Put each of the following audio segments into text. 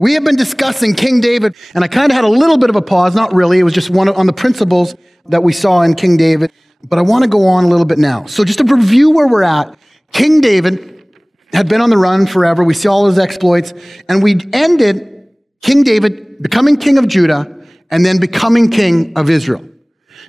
We have been discussing King David, and I kind of had a little bit of a pause, not really. It was just one on the principles that we saw in King David, but I want to go on a little bit now. So, just to review where we're at, King David had been on the run forever. We see all his exploits, and we ended King David becoming king of Judah and then becoming king of Israel.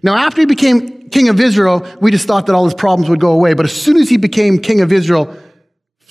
Now, after he became king of Israel, we just thought that all his problems would go away. But as soon as he became king of Israel,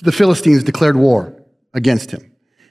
the Philistines declared war against him.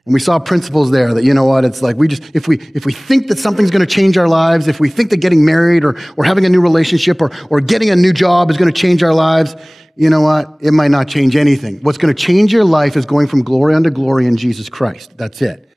And we saw principles there that, you know what, it's like we just, if we, if we think that something's going to change our lives, if we think that getting married or, or having a new relationship or, or getting a new job is going to change our lives, you know what, it might not change anything. What's going to change your life is going from glory unto glory in Jesus Christ. That's it.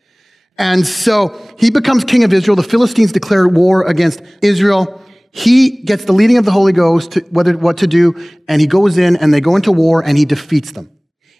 And so he becomes king of Israel. The Philistines declare war against Israel. He gets the leading of the Holy Ghost to whether what to do, and he goes in and they go into war and he defeats them.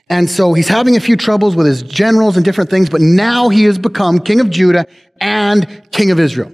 And so he's having a few troubles with his generals and different things, but now he has become king of Judah and king of Israel.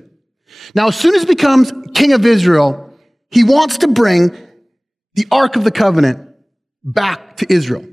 Now, as soon as he becomes king of Israel, he wants to bring the Ark of the Covenant back to Israel.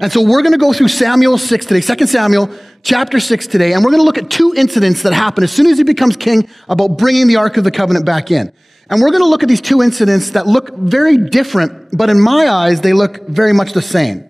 And so we're going to go through Samuel 6 today, 2 Samuel chapter 6 today, and we're going to look at two incidents that happen as soon as he becomes king about bringing the Ark of the Covenant back in. And we're going to look at these two incidents that look very different, but in my eyes, they look very much the same.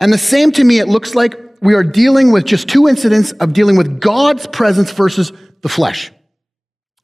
And the same to me, it looks like we are dealing with just two incidents of dealing with God's presence versus the flesh.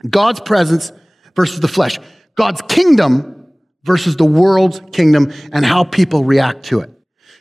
God's presence versus the flesh. God's kingdom versus the world's kingdom and how people react to it.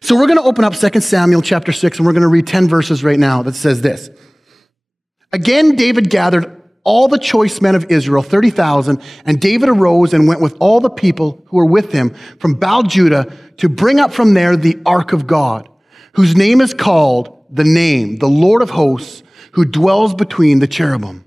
So we're going to open up 2 Samuel chapter 6 and we're going to read 10 verses right now that says this. Again, David gathered all the choice men of Israel, 30,000, and David arose and went with all the people who were with him from Baal Judah to bring up from there the ark of God, whose name is called the name, the Lord of hosts, who dwells between the cherubim.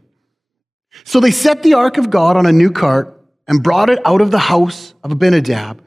So they set the ark of God on a new cart and brought it out of the house of Abinadab,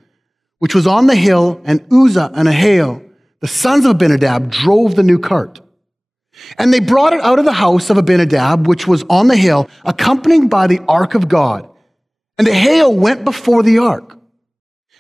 which was on the hill, and Uzzah and Ahio, the sons of Abinadab, drove the new cart. And they brought it out of the house of Abinadab, which was on the hill, accompanied by the ark of God. And Ahio went before the ark.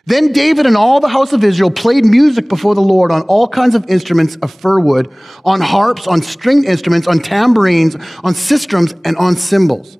Then David and all the house of Israel played music before the Lord on all kinds of instruments of fir wood, on harps, on stringed instruments, on tambourines, on sistrums, and on cymbals.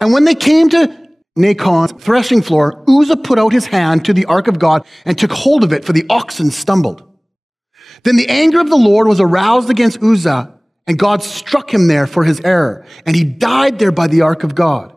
And when they came to Nacon's threshing floor, Uzzah put out his hand to the ark of God and took hold of it, for the oxen stumbled. Then the anger of the Lord was aroused against Uzzah, and God struck him there for his error, and he died there by the ark of God.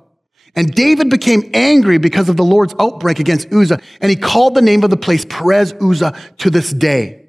And David became angry because of the Lord's outbreak against Uzzah, and he called the name of the place Perez Uzzah to this day.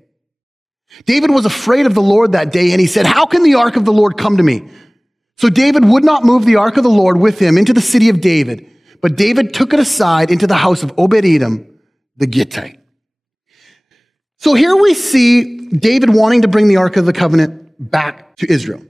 David was afraid of the Lord that day, and he said, How can the ark of the Lord come to me? So David would not move the ark of the Lord with him into the city of David, but David took it aside into the house of Obed Edom the Gittite. So here we see David wanting to bring the Ark of the Covenant back to Israel.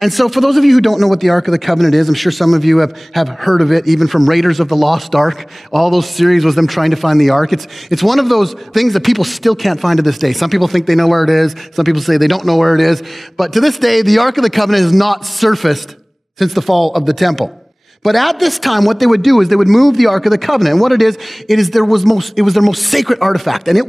And so, for those of you who don't know what the Ark of the Covenant is, I'm sure some of you have, have heard of it, even from Raiders of the Lost Ark. All those series was them trying to find the Ark. It's, it's one of those things that people still can't find to this day. Some people think they know where it is. Some people say they don't know where it is. But to this day, the Ark of the Covenant has not surfaced since the fall of the temple. But at this time, what they would do is they would move the Ark of the Covenant. And what it is, it is there was most, it was their most sacred artifact. And it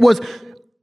was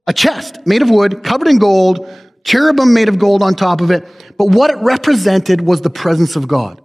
a chest made of wood, covered in gold, cherubim made of gold on top of it. But what it represented was the presence of God.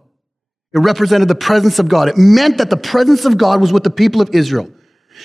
It represented the presence of God. It meant that the presence of God was with the people of Israel.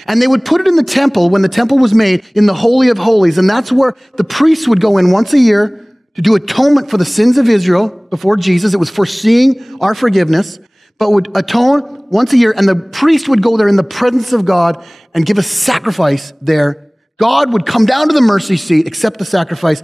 And they would put it in the temple when the temple was made in the Holy of Holies. And that's where the priests would go in once a year to do atonement for the sins of Israel before Jesus. It was foreseeing our forgiveness, but would atone once a year. And the priest would go there in the presence of God and give a sacrifice there God would come down to the mercy seat, accept the sacrifice,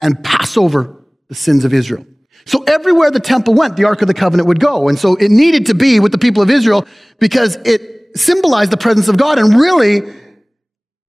and pass over the sins of Israel. So everywhere the temple went, the Ark of the Covenant would go. And so it needed to be with the people of Israel because it symbolized the presence of God. And really,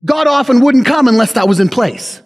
God often wouldn't come unless that was in place.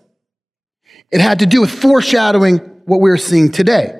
It had to do with foreshadowing what we're seeing today.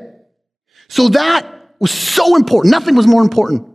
So that was so important. Nothing was more important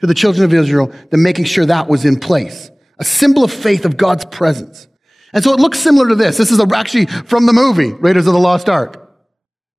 to the children of Israel than making sure that was in place. A symbol of faith of God's presence. And so it looks similar to this. This is actually from the movie, Raiders of the Lost Ark.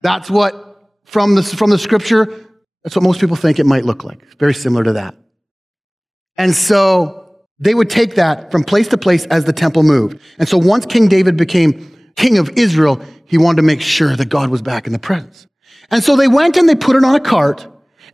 That's what, from the, from the scripture, that's what most people think it might look like. It's very similar to that. And so they would take that from place to place as the temple moved. And so once King David became king of Israel, he wanted to make sure that God was back in the presence. And so they went and they put it on a cart.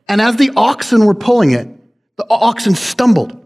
And as the oxen were pulling it, the oxen stumbled.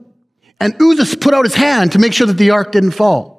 And Uzzah put out his hand to make sure that the ark didn't fall.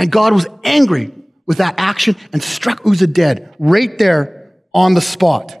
And God was angry with that action and struck Uzzah dead right there on the spot.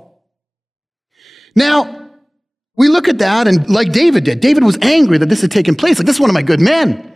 Now, we look at that and like David did, David was angry that this had taken place. Like, this is one of my good men.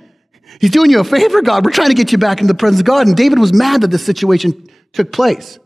He's doing you a favor, God. We're trying to get you back into the presence of God. And David was mad that this situation took place.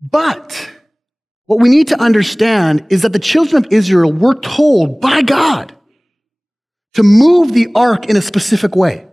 But what we need to understand is that the children of Israel were told by God to move the ark in a specific way.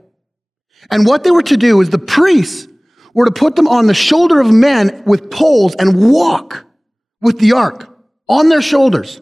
And what they were to do is the priests were to put them on the shoulder of men with poles and walk with the ark on their shoulders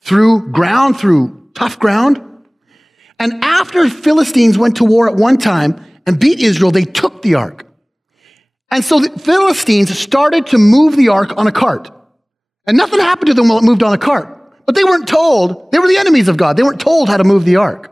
through ground, through tough ground. And after Philistines went to war at one time and beat Israel, they took the ark. And so the Philistines started to move the ark on a cart. And nothing happened to them while it moved on a cart. But they weren't told, they were the enemies of God. They weren't told how to move the ark.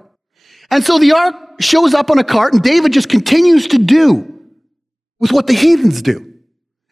And so the ark shows up on a cart, and David just continues to do with what the heathens do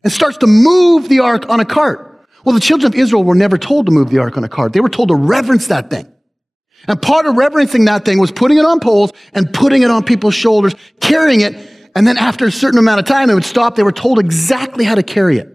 and starts to move the ark on a cart. Well, the children of Israel were never told to move the ark on a cart. They were told to reverence that thing. And part of reverencing that thing was putting it on poles and putting it on people's shoulders, carrying it. And then after a certain amount of time, they would stop. They were told exactly how to carry it.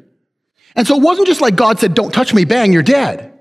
And so it wasn't just like God said, don't touch me, bang, you're dead.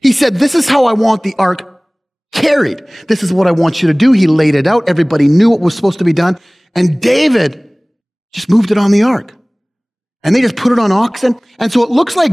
He said, this is how I want the ark carried. This is what I want you to do. He laid it out. Everybody knew what was supposed to be done. And David just moved it on the ark. And they just put it on oxen. And so it looks like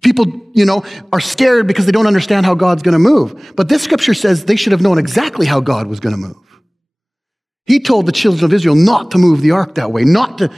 people, you know, are scared because they don't understand how God's going to move. But this scripture says they should have known exactly how God was going to move. He told the children of Israel not to move the ark that way, not to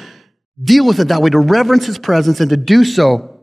deal with it that way, to reverence his presence, and to do so,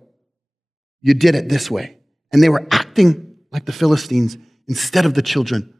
you did it this way. And they were acting like the Philistines instead of the children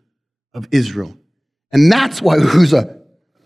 of Israel. And that's why Uzzah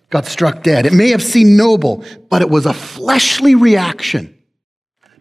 got struck dead. It may have seemed noble, but it was a fleshly reaction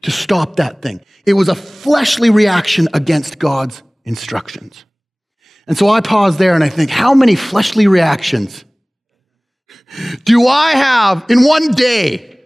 to stop that thing. It was a fleshly reaction against God's instructions. And so I pause there and I think, how many fleshly reactions do I have in one day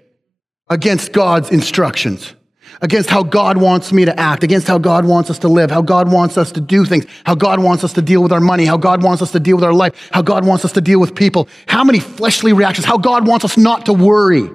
against God's instructions? Against how God wants me to act, against how God wants us to live, how God wants us to do things, how God wants us to deal with our money, how God wants us to deal with our life, how God wants us to deal with people. How many fleshly reactions, how God wants us not to worry.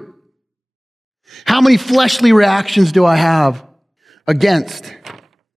How many fleshly reactions do I have against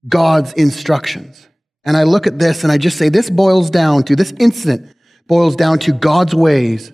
God's instructions? And I look at this and I just say, this boils down to, this incident boils down to God's ways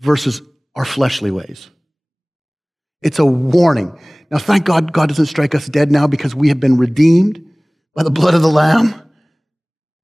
versus our fleshly ways. It's a warning. Now, thank God, God doesn't strike us dead now because we have been redeemed by the blood of the Lamb,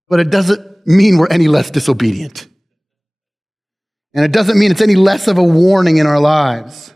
but it doesn't mean we're any less disobedient. And it doesn't mean it's any less of a warning in our lives.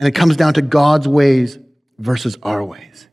And it comes down to God's ways versus our ways.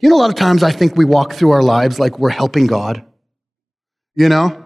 You know, a lot of times I think we walk through our lives like we're helping God. You know,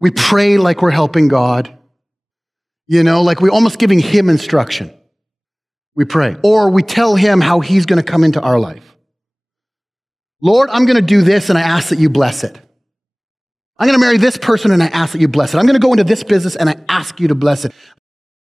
we pray like we're helping God. You know, like we're almost giving Him instruction we pray. Or we tell him how he's going to come into our life. Lord, I'm going to do this and I ask that you bless it. I'm going to marry this person and I ask that you bless it. I'm going to go into this business and I ask you to bless it.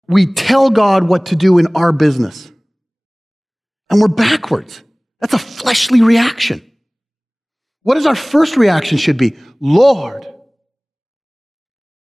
We tell God what to do in our business. And we're backwards. That's a fleshly reaction. What is our first reaction should be? Lord,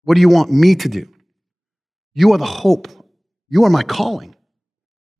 what do you want me to do? You are the hope. You are my calling.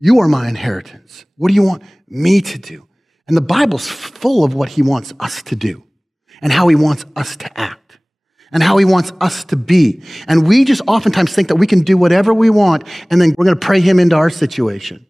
You are my inheritance. What do you want me to do? And the Bible's full of what he wants us to do and how he wants us to act and how he wants us to be. And we just oftentimes think that we can do whatever we want and then we're going to pray him into our situation.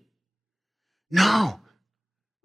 No.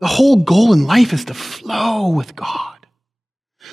The whole goal in life is to flow with God.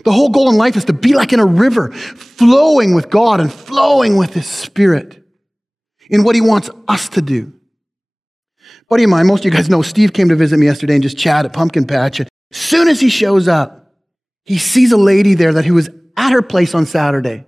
The whole goal in life is to be like in a river, flowing with God and flowing with his spirit in what he wants us to do buddy of mine, most of you guys know, Steve came to visit me yesterday and just chat at Pumpkin Patch. And as soon as he shows up, he sees a lady there that he was at her place on Saturday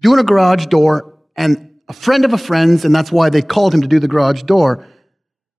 doing a garage door and a friend of a friend's, and that's why they called him to do the garage door.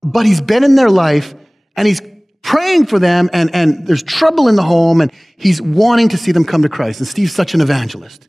But he's been in their life and he's praying for them, and, and there's trouble in the home, and he's wanting to see them come to Christ. And Steve's such an evangelist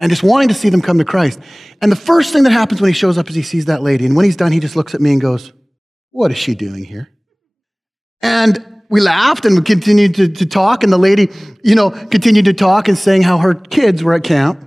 and just wanting to see them come to Christ. And the first thing that happens when he shows up is he sees that lady. And when he's done, he just looks at me and goes, what is she doing here? And we laughed and we continued to, to talk. And the lady, you know, continued to talk and saying how her kids were at camp.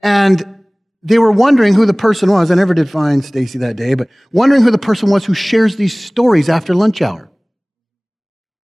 And they were wondering who the person was. I never did find Stacy that day, but wondering who the person was who shares these stories after lunch hour.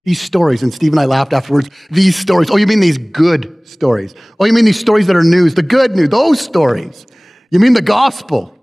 These stories. And Steve and I laughed afterwards. These stories. Oh, you mean these good stories? Oh, you mean these stories that are news, the good news, those stories. You mean the gospel.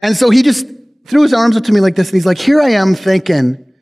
And so he just threw his arms up to me like this, and he's like, Here I am thinking,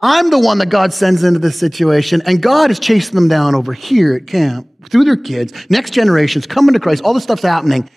I'm the one that God sends into this situation, and God is chasing them down over here at camp through their kids, next generations, coming to Christ, all this stuff's happening.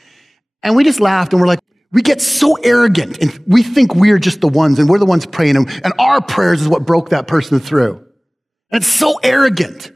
And we just laughed and we're like, we get so arrogant and we think we're just the ones and we're the ones praying and, our prayers is what broke that person through. And it's so arrogant.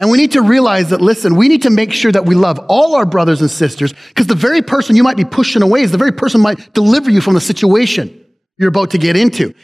And we need to realize that, listen, we need to make sure that we love all our brothers and sisters because the very person you might be pushing away is the very person might deliver you from the situation you're about to get into.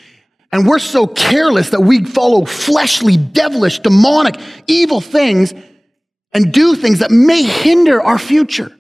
And we're so careless that we follow fleshly, devilish, demonic, evil things and do things that may hinder our future.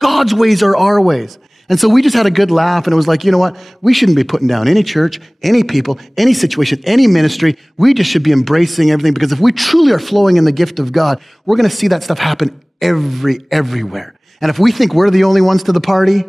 God's ways are our ways. And so we just had a good laugh and it was like, you know what? We shouldn't be putting down any church, any people, any situation, any ministry. We just should be embracing everything because if we truly are flowing in the gift of God, we're going to see that stuff happen every, everywhere. And if we think we're the only ones to the party,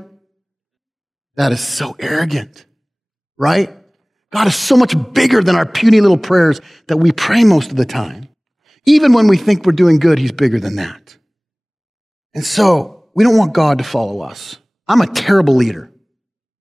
that is so arrogant, right? God is so much bigger than our puny little prayers that we pray most of the time. Even when we think we're doing good, He's bigger than that. And so we don't want God to follow us. I'm a terrible leader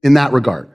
in that regard.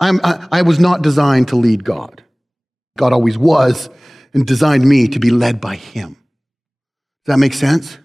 I'm, I, I was not designed to lead God. God always was and designed me to be led by Him. Does that make sense?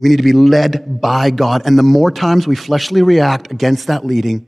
We need to be led by God. And the more times we fleshly react against that leading,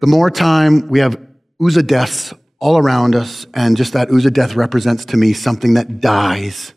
the more time we have Uzzah deaths all around us, and just that Uzzah death represents to me something that dies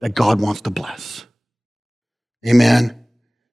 that God wants to bless. Amen.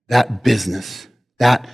That business, that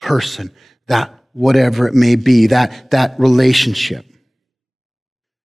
person, that whatever it may be, that, that relationship.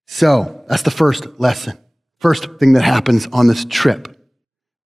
So that's the first lesson. First thing that happens on this trip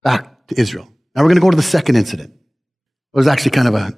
back to Israel. Now we're going to go to the second incident. There's actually kind of a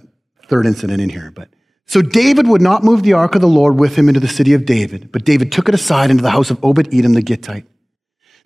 third incident in here, but so David would not move the ark of the Lord with him into the city of David, but David took it aside into the house of Obed Edom the Gittite.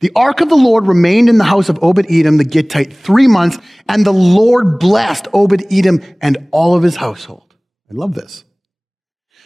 The ark of the Lord remained in the house of Obed Edom the Gittite three months, and the Lord blessed Obed Edom and all of his household. I love this.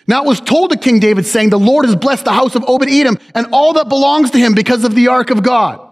Now it was told to King David, saying, The Lord has blessed the house of Obed Edom and all that belongs to him because of the ark of God.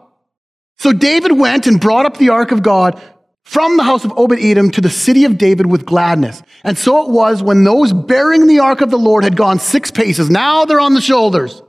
So David went and brought up the ark of God from the house of Obed Edom to the city of David with gladness. And so it was when those bearing the ark of the Lord had gone six paces, now they're on the shoulders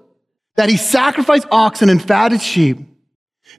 that he sacrificed oxen and fatted sheep.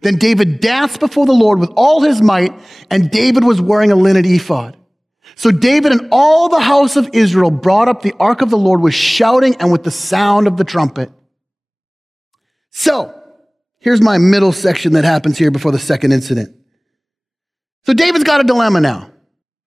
Then David danced before the Lord with all his might, and David was wearing a linen ephod. So David and all the house of Israel brought up the ark of the Lord with shouting and with the sound of the trumpet. So, here's my middle section that happens here before the second incident. So David's got a dilemma now.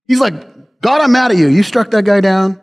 He's like, God, I'm mad at you. You struck that guy down.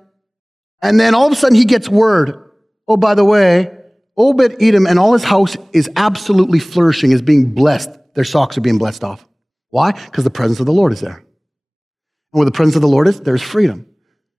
And then all of a sudden he gets word. Oh, by the way, Obed Edom and all his house is absolutely flourishing, is being blessed. Their socks are being blessed off. Why? Because the presence of the Lord is there. And where the presence of the Lord is, there's freedom. And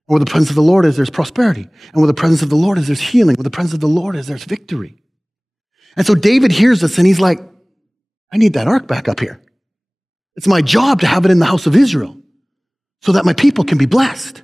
where the presence of the Lord is, there's prosperity. And where the presence of the Lord is, there's healing. Where the presence of the Lord is, there's victory. And so David hears this and he's like, I need that ark back up here. It's my job to have it in the house of Israel so that my people can be blessed.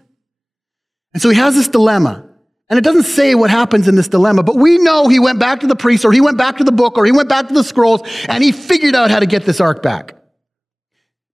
And so he has this dilemma. And it doesn't say what happens in this dilemma, but we know he went back to the priest or he went back to the book or he went back to the scrolls and he figured out how to get this ark back.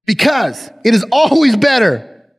Because it is always better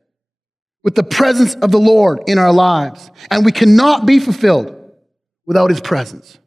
with the presence of the Lord in our lives. And we cannot be fulfilled without his presence.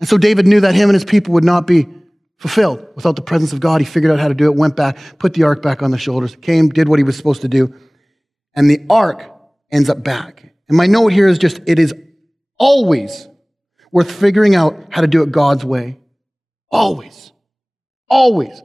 And so David knew that him and his people would not be fulfilled without the presence of God. He figured out how to do it, went back, put the ark back on the shoulders, came, did what he was supposed to do. And the ark ends up back. And my note here is just it is always worth figuring out how to do it God's way. Always. Always.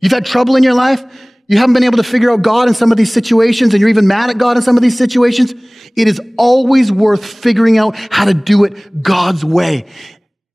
You've had trouble in your life. You haven't been able to figure out God in some of these situations, and you're even mad at God in some of these situations. It is always worth figuring out how to do it God's way.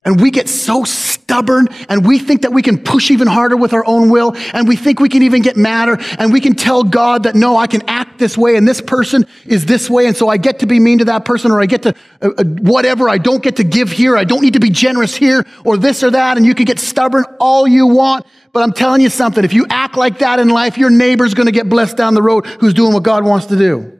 And we get so stubborn and we think that we can push even harder with our own will and we think we can even get madder and we can tell God that no, I can act this way and this person is this way and so I get to be mean to that person or I get to uh, uh, whatever, I don't get to give here, I don't need to be generous here or this or that and you can get stubborn all you want. But I'm telling you something, if you act like that in life, your neighbor's going to get blessed down the road who's doing what God wants to do.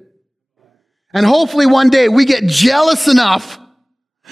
And hopefully one day we get jealous enough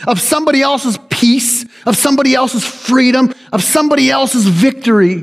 of somebody else's peace, of somebody else's freedom, of somebody else's victory,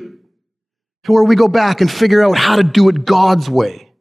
to where we go back and figure out how to do it God's way.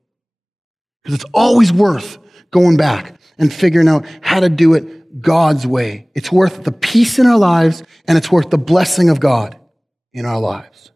Because it's always worth going back and figuring out how to do it God's way. It's worth the peace in our lives and it's worth the blessing of God in our lives.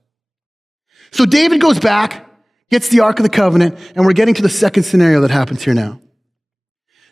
So David goes back, gets the Ark of the Covenant, and we're getting to the second scenario that happens here now.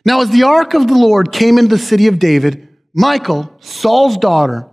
Now, as the ark of the Lord came into the city of David, Michal, Saul's daughter,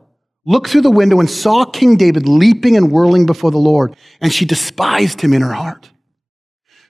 looked through the window and saw King David leaping and whirling before the Lord, and she despised him in her heart.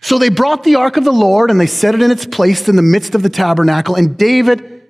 So they brought the ark of the Lord and they set it in its place in the midst of the tabernacle, and David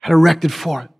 had erected for it.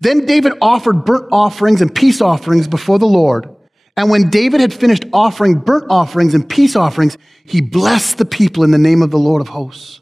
Then David offered burnt offerings and peace offerings before the Lord. And when David had finished offering burnt offerings and peace offerings, he blessed the people in the name of the Lord of hosts.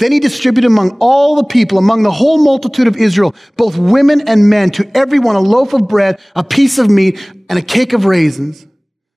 Then he distributed among all the people, among the whole multitude of Israel, both women and men, to everyone a loaf of bread, a piece of meat, and a cake of raisins.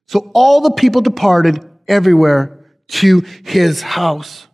So all the people departed everywhere to his house.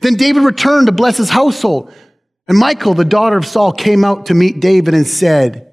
Then David returned to bless his household. And Michal, the daughter of Saul, came out to meet David and said,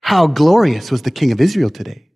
How glorious was the king of Israel today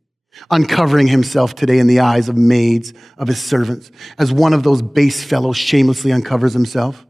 uncovering himself today in the eyes of maids of his servants, as one of those base fellows shamelessly uncovers himself.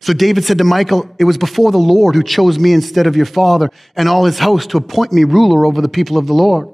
So David said to Michal, It was before the Lord who chose me instead of your father and all his house to appoint me ruler over the people of the Lord,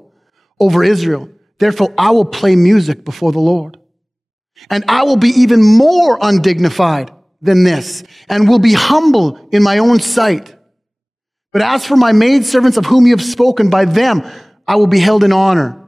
over Israel. Therefore, I will play music before the Lord. And I will be even more undignified than this, and will be humble in my own sight. But as for my maidservants of whom you have spoken, by them I will be held in honor.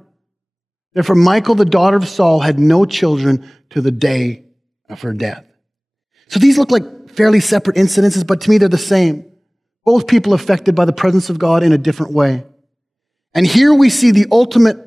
Therefore, Michal, the daughter of Saul, had no children to the day of her death. So these look like fairly separate incidences, but to me they're the same. Both people affected by the presence of God in a different way. And here we see the ultimate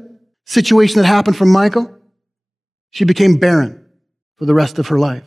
situation that happened for Michal. She became barren for the rest of her life.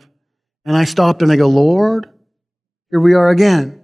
And I stopped and I go, Lord, here we are again.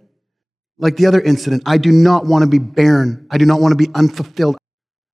Like the other incident, I do not want to be barren. I do not want to be unfulfilled.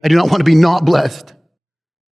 I do not want to be not blessed.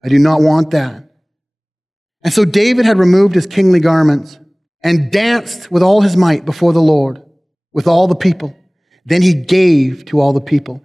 I do not want that. And so David had removed his kingly garments and danced with all his might before the Lord, with all the people. Then he gave to all the people.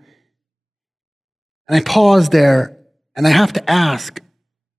And I pause there and I have to ask,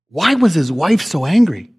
why was his wife so angry?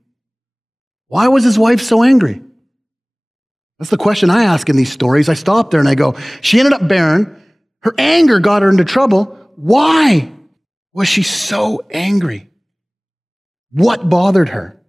Why was his wife so angry? That's the question I ask in these stories. I stop there and I go, she ended up barren. Her anger got her into trouble. Why was she so angry? What bothered her?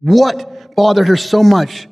What bothered her so much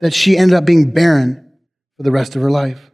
that she ended up being barren for the rest of her life?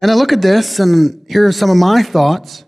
And I look at this, and here are some of my thoughts.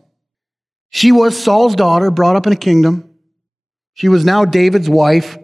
She was Saul's daughter, brought up in a kingdom. She was now David's wife,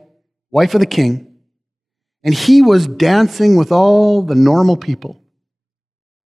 wife of the king. And he was dancing with all the normal people.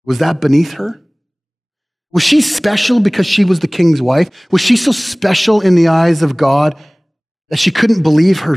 Was that beneath her? Was she special because she was the king's wife? Was she so special in the eyes of God that she couldn't believe her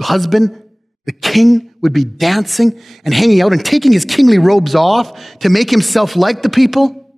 husband, the king, would be dancing and hanging out and taking his kingly robes off to make himself like the people?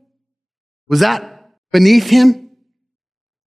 Was that beneath him?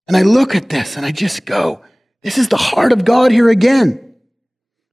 And I look at this and I just go, this is the heart of God here again.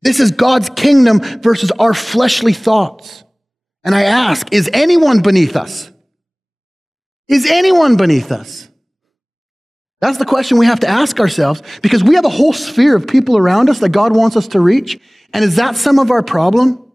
This is God's kingdom versus our fleshly thoughts. And I ask, is anyone beneath us? Is anyone beneath us? That's the question we have to ask ourselves because we have a whole sphere of people around us that God wants us to reach. And is that some of our problem?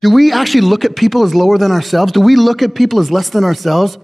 Do we actually look at people as lower than ourselves? Do we look at people as less than ourselves?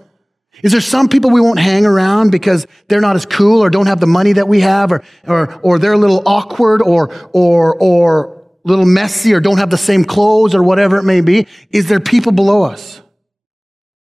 Is there some people we won't hang around because they're not as cool or don't have the money that we have or, or, or they're a little awkward or, or, or a little messy or don't have the same clothes or whatever it may be? Is there people below us?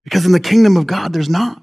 Because in the kingdom of God, there's not.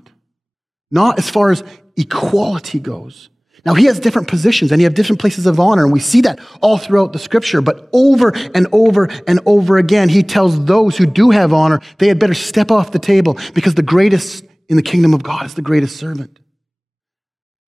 Not as far as equality goes. Now, he has different positions and he has different places of honor, and we see that all throughout the scripture. But over and over and over again, he tells those who do have honor they had better step off the table because the greatest in the kingdom of God is the greatest servant.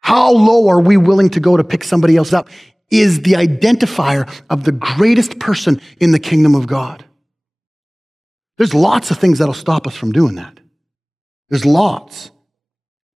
How low are we willing to go to pick somebody else up is the identifier of the greatest person in the kingdom of God. There's lots of things that'll stop us from doing that. There's lots.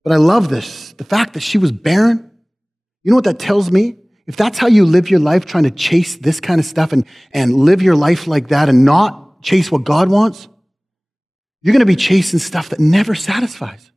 But I love this. The fact that she was barren, you know what that tells me? If that's how you live your life, trying to chase this kind of stuff and, and live your life like that and not chase what God wants, you're going to be chasing stuff that never satisfies.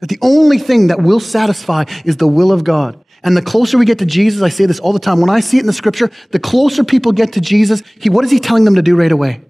That the only thing that will satisfy is the will of God. And the closer we get to Jesus, I say this all the time, when I see it in the scripture, the closer people get to Jesus, he, what is he telling them to do right away?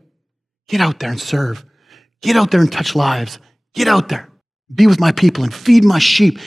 Get out there and serve. Get out there and touch lives. Get out there. Be with my people and feed my sheep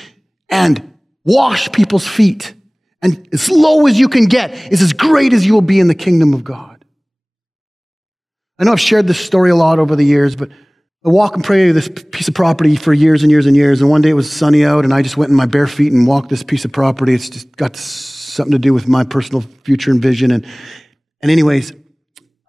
and wash people's feet. And as low as you can get is as great as you will be in the kingdom of God. I know I've shared this story a lot over the years, but I walk and pray this piece of property for years and years and years. And one day it was sunny out, and I just went in my bare feet and walked this piece of property. It's just got something to do with my personal future and vision. And, and anyways,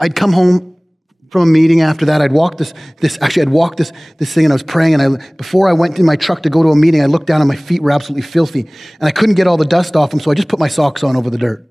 I'd come home from a meeting after that. I'd walk this, this actually, I'd walk this, this thing and I was praying. And I, before I went in my truck to go to a meeting, I looked down and my feet were absolutely filthy. And I couldn't get all the dust off them, so I just put my socks on over the dirt.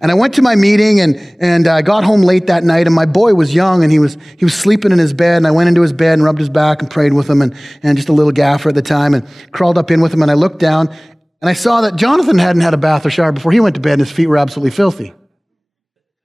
And I went to my meeting and, and I got home late that night and my boy was young and he was, he was sleeping in his bed and I went into his bed and rubbed his back and prayed with him and, and just a little gaffer at the time and crawled up in with him and I looked down and I saw that Jonathan hadn't had a bath or shower before he went to bed and his feet were absolutely filthy.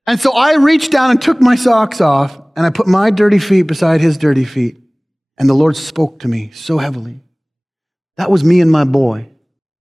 And so I reached down and took my socks off and I put my dirty feet beside his dirty feet. And the Lord spoke to me so heavily. That was me and my boy.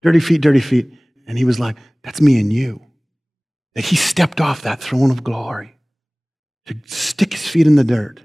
Dirty feet, dirty feet. And he was like, That's me and you that he stepped off that throne of glory to stick his feet in the dirt.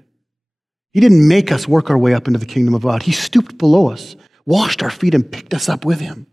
He didn't make us work our way up into the kingdom of God. He stooped below us, washed our feet, and picked us up with him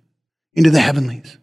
into the heavenlies.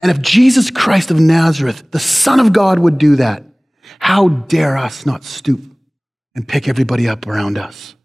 And if Jesus Christ of Nazareth, the Son of God, would do that, how dare us not stoop and pick everybody up around us?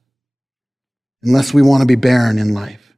Unless we want to be barren in life.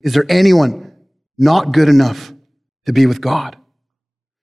Is there anyone not good enough to be with God?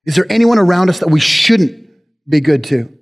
Is there anyone around us that we shouldn't be good to?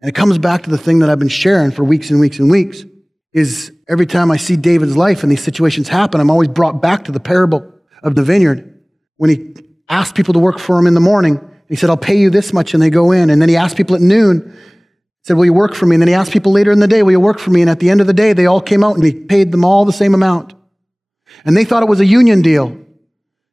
And it comes back to the thing that I've been sharing for weeks and weeks and weeks is every time I see David's life and these situations happen, I'm always brought back to the parable of the vineyard when he asked people to work for him in the morning. He said, I'll pay you this much, and they go in. And then he asked people at noon, said, Will you work for me? And then he asked people later in the day, Will you work for me? And at the end of the day, they all came out and he paid them all the same amount. And they thought it was a union deal.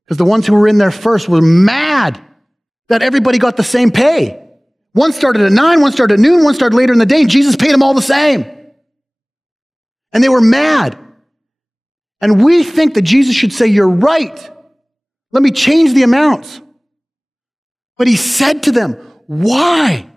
Because the ones who were in there first were mad that everybody got the same pay. One started at nine, one started at noon, one started later in the day, and Jesus paid them all the same. And they were mad. And we think that Jesus should say, You're right. Let me change the amounts. But he said to them, Why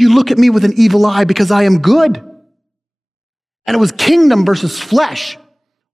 you look at me with an evil eye because I am good? And it was kingdom versus flesh.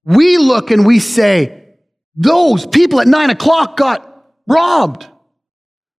We look and we say, those people at nine o'clock got robbed.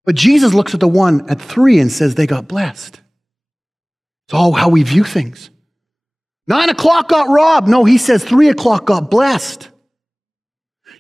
But Jesus looks at the one at three and says they got blessed. It's all how we view things. Nine o'clock got robbed. No, he says three o'clock got blessed.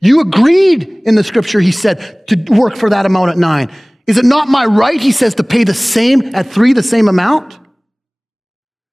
You agreed in the scripture, he said, to work for that amount at nine. Is it not my right, he says, to pay the same at three, the same amount?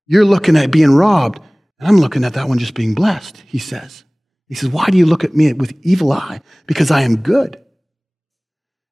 You're looking at being robbed, and I'm looking at that one just being blessed, he says. He says, Why do you look at me with evil eye? Because I am good.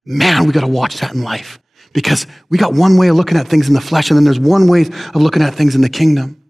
Man, we got to watch that in life because we got one way of looking at things in the flesh, and then there's one way of looking at things in the kingdom.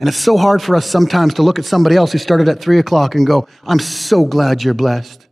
And it's so hard for us sometimes to look at somebody else who started at three o'clock and go, I'm so glad you're blessed,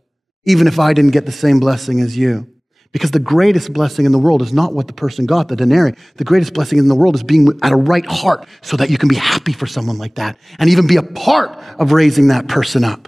even if I didn't get the same blessing as you. Because the greatest blessing in the world is not what the person got, the denarii. The greatest blessing in the world is being at a right heart so that you can be happy for someone like that and even be a part of raising that person up.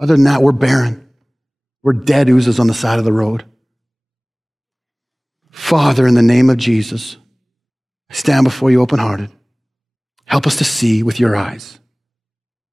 Other than that, we're barren. We're dead Uzzahs on the side of the road. Father, in the name of Jesus, I stand before you open hearted. Help us to see with your eyes.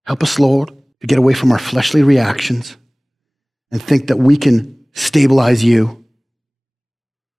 Help us, Lord, to get away from our fleshly reactions and think that we can stabilize you.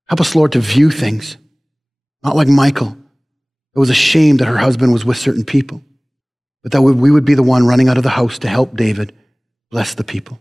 Help us, Lord, to view things, not like Michal, It was ashamed that her husband was with certain people, but that we would be the one running out of the house to help David bless the people.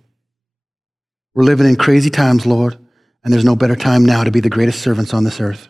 We're living in crazy times, Lord, and there's no better time now to be the greatest servants on this earth.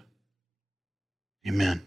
Amen.